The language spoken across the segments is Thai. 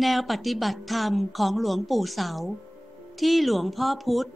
แนวปฏิบัติธรรมของหลวงปู่เสา ที่หลวงพ่อพุธ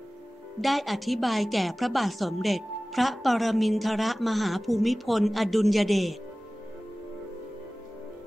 ได้อธิบายแก่พระบาทสมเด็จ พระปรมินทรมหาภูมิพลอดุลยเดช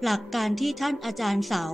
หลักการที่ท่านอาจารย์เสา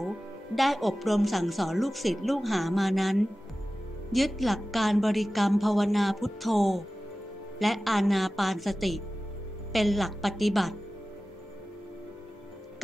ได้อบรมสั่งสอนลูกศิษย์ลูกหามานั้น ยึดหลักการบริกรรมภาวนาพุทโธ และอานาปานสติ เป็นหลักปฏิบัติ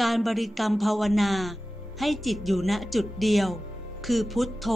การบริกรรมภาวนา ให้จิตอยู่ณจุดเดียว คือพุทโธ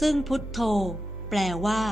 ซึ่งพุทโธ แปลว่า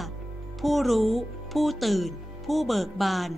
ผู้รู้ ผู้ตื่น ผู้เบิกบาน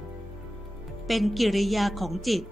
เป็นกิริยาของจิต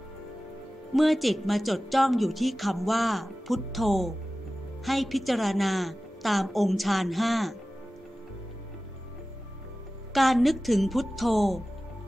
เมื่อจิตมาจดจ้องอยู่ที่คำว่า พุทโธ ให้พิจารณาตามองค์ฌานห้าการนึกถึงพุทโธ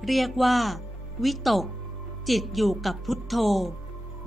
เรียกว่า วิตก จิตอยู่กับพุทโธ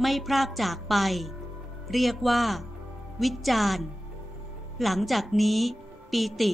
ไม่พรากจากไป เรียกว่า วิจารณ์หลังจากนี้ ปีติ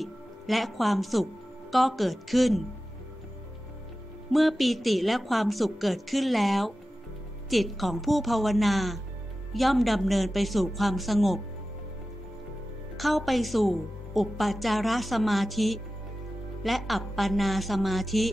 และความสุขก็เกิดขึ้น เมื่อปีติและความสุขเกิดขึ้นแล้ว จิตของผู้ภาวนา ย่อมดำเนินไปสู่ความสงบ เข้าไปสู่อุปจารสมาธิ และอัปปนาสมาธิ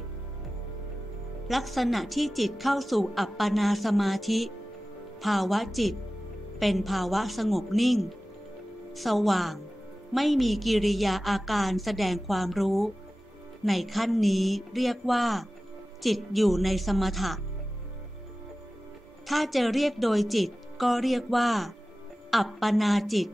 ลักษณะที่จิตเข้าสู่อัปปนาสมาธิ ภาวะจิต เป็นภาวะสงบนิ่ง สว่าง ไม่มีกิริยาอาการแสดงความรู้ ในขั้นนี้เรียกว่า จิตอยู่ในสมถะ ถ้าจะเรียกโดยจิตก็เรียกว่า อัปปนาจิต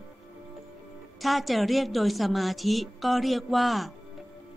ถ้าจะเรียกโดยสมาธิก็เรียกว่า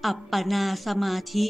อัปปนาสมาธิ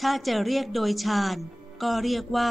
ถ้าจะเรียกโดยฌานก็เรียกว่า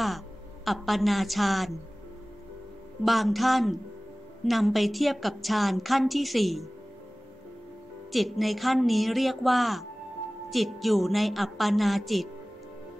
อัปปนาฌาน บางท่านนำไปเทียบกับฌานขั้นที่สี่จิตในขั้นนี้เรียกว่า จิตอยู่ในอัปปนาจิต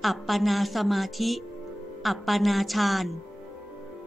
อัปปนาสมาธิ อัปปนาฌาน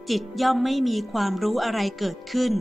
จิตย่อมไม่มีความรู้อะไรเกิดขึ้น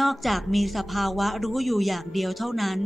นอกจากมีสภาวะรู้อยู่อย่างเดียวเท่านั้น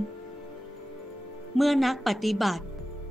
เมื่อนักปฏิบัติ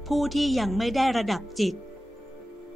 ผู้ที่ยังไม่ได้ระดับจิต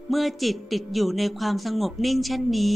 เมื่อจิตติดอยู่ในความสงบนิ่งเช่นนี้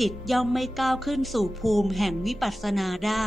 จิตย่อมไม่ก้าวขึ้นสู่ภูมิแห่งวิปัสสนาได้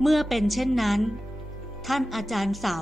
เมื่อเป็นเช่นนั้น ท่านอาจารย์เสา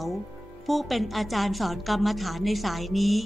ผู้เป็นอาจารย์สอนกรรมฐานในสายนี้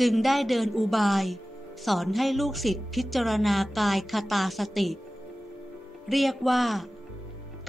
จึงได้เดินอุบาย สอนให้ลูกศิษย์พิจารณากายคตาสติ เรียกว่า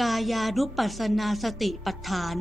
กายานุปัสสนาสติปัฏฐาน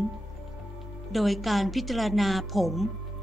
โดยการพิจารณาผม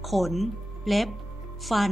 ขน เล็บ ฟัน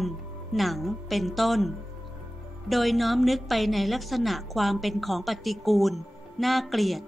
หนังเป็นต้น โดยน้อมนึกไปในลักษณะความเป็นของปฏิกูล น่าเกลียด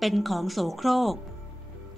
เป็นของโสโครก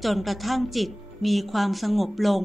จนกระทั่งจิตมีความสงบลง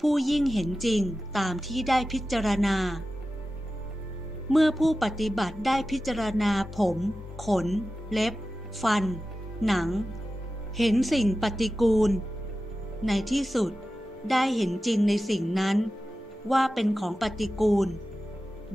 ผู้ยิ่งเห็นจริงตามที่ได้พิจารณา เมื่อผู้ปฏิบัติได้พิจารณาผม ขน เล็บ ฟัน หนัง เห็นสิ่งปฏิกูล ในที่สุดได้เห็นจริงในสิ่งนั้น ว่าเป็นของปฏิกูล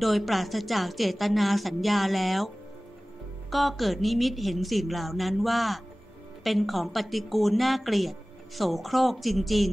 โดยปราศจากเจตนาสัญญาแล้ว ก็เกิดนิมิตเห็นสิ่งเหล่านั้นว่า เป็นของปฏิกูลน่าเกลียด โสโครกจริง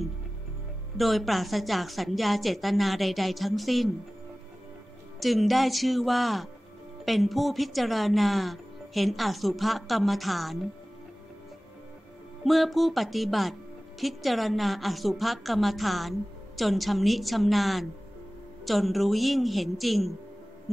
ๆ โดยปราศจากสัญญาเจตนาใด ๆ ทั้งสิ้น จึงได้ชื่อว่า เป็นผู้พิจารณาเห็นอสุภกรรมฐาน เมื่อผู้ปฏิบัติพิจารณาอสุภกรรมฐานจนชำนิชำนาญ จนรู้ยิ่งเห็นจริง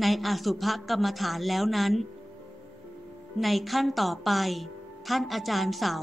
ในอสุภกรรมฐานแล้วนั้น ในขั้นต่อไป ท่านอาจารย์เสา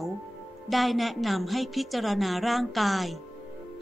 ได้แนะนำให้พิจารณาร่างกาย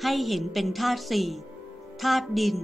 ให้เห็นเป็นธาตุสี่ธาตุดิน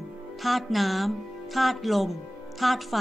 ธาตุน้ำธาตุลมธาตุไฟ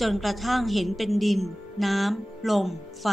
จนกระทั่งเห็นเป็นดิน น้ำลม ไฟ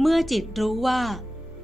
เมื่อจิตรู้ว่า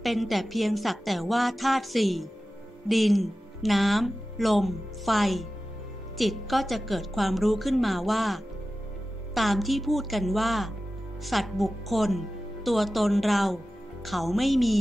เป็นแต่เพียงสักแต่ว่าธาตุสี่ดิน น้ำ ลม ไฟ จิตก็จะเกิดความรู้ขึ้นมาว่า ตามที่พูดกันว่า สัตว์บุคคล ตัวตนเรา เขาไม่มี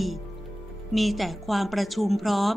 มีแต่ความประชุมพร้อม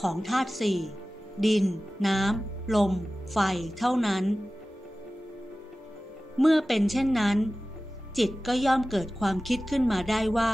ของธาตุสี่ดิน น้ำ ลม ไฟเท่านั้น เมื่อเป็นเช่นนั้น จิตก็ย่อมเกิดความคิดขึ้นมาได้ว่า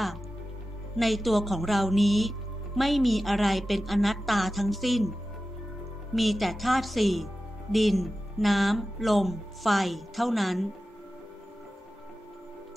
ในตัวของเรานี้ไม่มีอะไรเป็นอนัตตาทั้งสิ้น มีแต่ธาตุสี่ดิน น้ำ ลม ไฟ เท่านั้น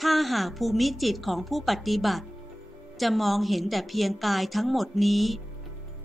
ถ้าหากภูมิจิตของผู้ปฏิบัติ จะมองเห็นแต่เพียงกายทั้งหมดนี้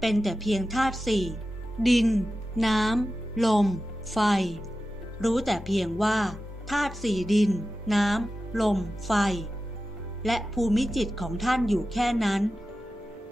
เป็นแต่เพียงธาตุสี่ดิน น้ำ ลม ไฟ รู้แต่เพียงว่าธาตุสี่ดิน น้ำ ลม ไฟ และภูมิจิตของท่านอยู่แค่นั้น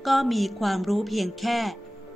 ก็มีความรู้เพียงแค่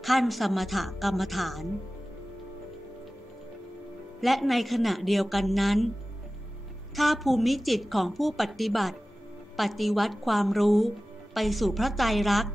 ขั้นสมถกรรมฐาน และในขณะเดียวกันนั้น ถ้าภูมิจิตของผู้ปฏิบัติ ปฏิวัติความรู้ไปสู่พระใจรัก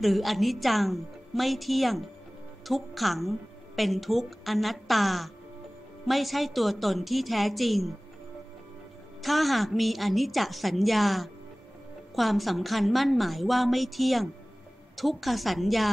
หรืออนิจจัง ไม่เที่ยง ทุกขัง เป็นทุกข์อนัตตา ไม่ใช่ตัวตนที่แท้จริง ถ้าหากมีอนิจจสัญญา ความสำคัญมั่นหมายว่าไม่เที่ยง ทุกขสัญญา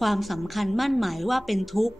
ความสำคัญมั่นหมายว่าเป็นทุกข์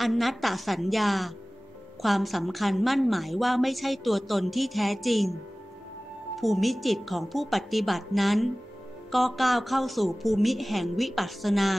อนัตตสัญญา ความสำคัญมั่นหมายว่าไม่ใช่ตัวตนที่แท้จริง ภูมิจิตของผู้ปฏิบัตินั้น ก็ก้าวเข้าสู่ภูมิแห่งวิปัสสนา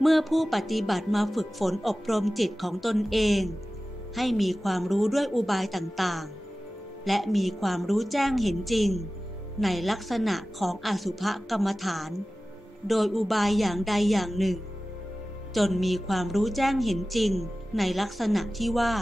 เมื่อผู้ปฏิบัติมาฝึกฝนอบรมจิตของตนเอง ให้มีความรู้ด้วยอุบายต่างๆ และมีความรู้แจ้งเห็นจริง ในลักษณะของอสุภกรรมฐาน โดยอุบายอย่างใดอย่างหนึ่ง จนมีความรู้แจ้งเห็นจริงในลักษณะที่ว่า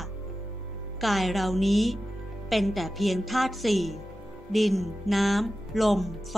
กายเรานี้เป็นแต่เพียงธาตุสี่ ดิน น้ำ ลม ไฟ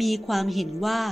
มีความเห็นว่า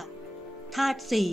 ธาตุสี่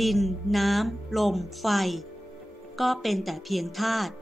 ดิน น้ำ ลม ไฟ ก็เป็นแต่เพียงธาตุ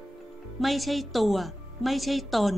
ไม่ใช่ตัว ไม่ใช่ตน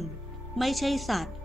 ไม่ใช่สัตว์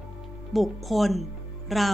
บุคคล เรา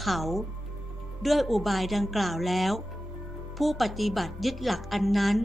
เขา ด้วยอุบายดังกล่าวแล้ว ผู้ปฏิบัติยึดหลักอันนั้น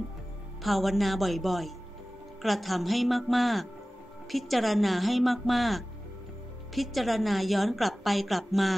ภาวนาบ่อยๆ กระทำให้มากๆ พิจารณาให้มากๆ พิจารณาย้อนกลับไปกลับมา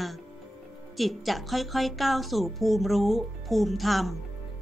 จิตจะค่อยๆก้าวสู่ภูมิรู้ ภูมิธรรม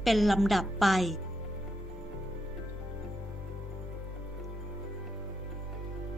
เป็นลำดับไป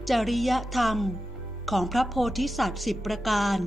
จริยธรรมของพระโพธิสัตว์สิบประการ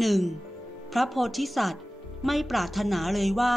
1. พระโพธิสัตว์ไม่ปรารถนาเลยว่า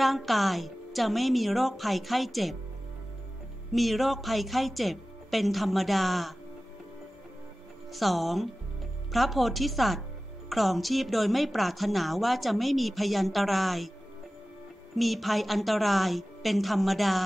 ร่างกายจะไม่มีโรคภัยไข้เจ็บ มีโรคภัยไข้เจ็บเป็นธรรมดา 2. พระโพธิสัตว์ครองชีพโดยไม่ปรารถนาว่าจะไม่มีพยันตราย มีภัยอันตรายเป็นธรรมดา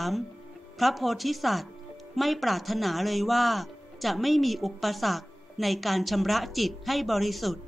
3. พระโพธิสัตว์ไม่ปรารถนาเลยว่าจะไม่มีอุปสรรค ในการชำระจิตให้บริสุทธิ์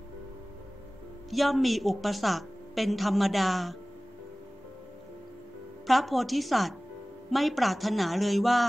ย่อมมีอุปสรรคเป็นธรรมดา พระโพธิสัตว์ไม่ปรารถนาเลยว่า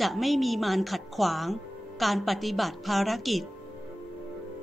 จะไม่มีมารขัดขวางการปฏิบัติภารกิจ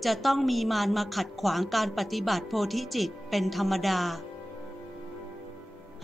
จะต้องมีมารมาขัดขวางการปฏิบัติโพธิจิตเป็นธรรมดา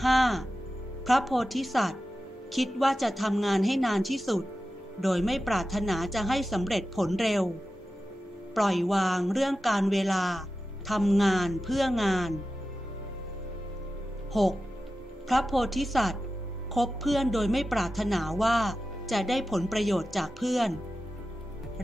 5. พระโพธิสัตว์คิดว่าจะทำงานให้นานที่สุด โดยไม่ปรารถนาจะให้สำเร็จผลเร็ว ปล่อยวางเรื่องการเวลาทำงานเพื่องาน 6. พระโพธิสัตว์ คบเพื่อนโดยไม่ปรารถนาว่าจะได้ผลประโยชน์จากเพื่อน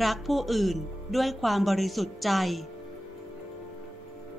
รักผู้อื่นด้วยความบริสุทธิ์ใจ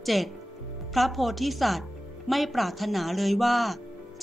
7. พระโพธิสัตว์ไม่ปรารถนาเลยว่า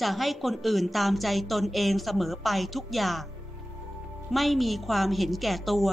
จะให้คนอื่นตามใจตนเองเสมอไปทุกอย่าง ไม่มีความเห็นแก่ตัว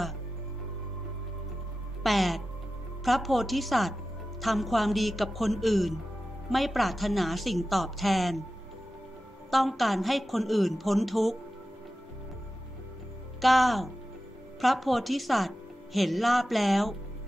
8. พระโพธิสัตว์ทำความดีกับคนอื่น ไม่ปรารถนาสิ่งตอบแทน ต้องการให้คนอื่นพ้นทุกข์ 9. พระโพธิสัตว์เห็นลาบแล้ว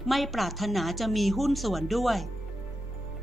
ไม่ปรารถนาจะมีหุ้นส่วนด้วย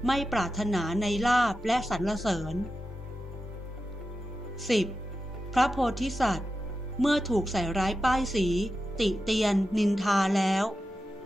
ไม่ปรารถนาในลาบและสรรเสริญ 10. พระโพธิสัตว์เมื่อถูกใส่ร้ายป้ายสี ติเตียนนินทาแล้ว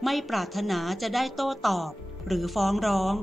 ไม่ปรารถนาจะได้โต้ตอบหรือฟ้องร้อง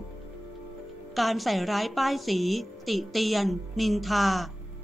การใส่ร้ายป้ายสี ติเตียน นินทา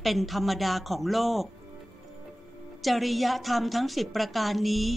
เป็นธรรมดาของโลก จริยธรรมทั้งสิบประการนี้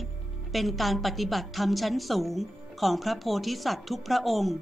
เป็นการปฏิบัติธรรมชั้นสูงของพระโพธิสัตว์ทุกพระองค์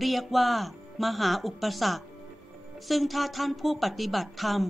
เรียกว่า มหาอุปสรรค ซึ่งถ้าท่านผู้ปฏิบัติธรรม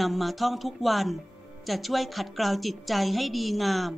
นำมาท่องทุกวัน จะช่วยขัดเกลาจิตใจให้ดีงาม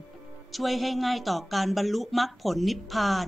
ช่วยให้ง่ายต่อการบรรลุมรรคผลนิพพาน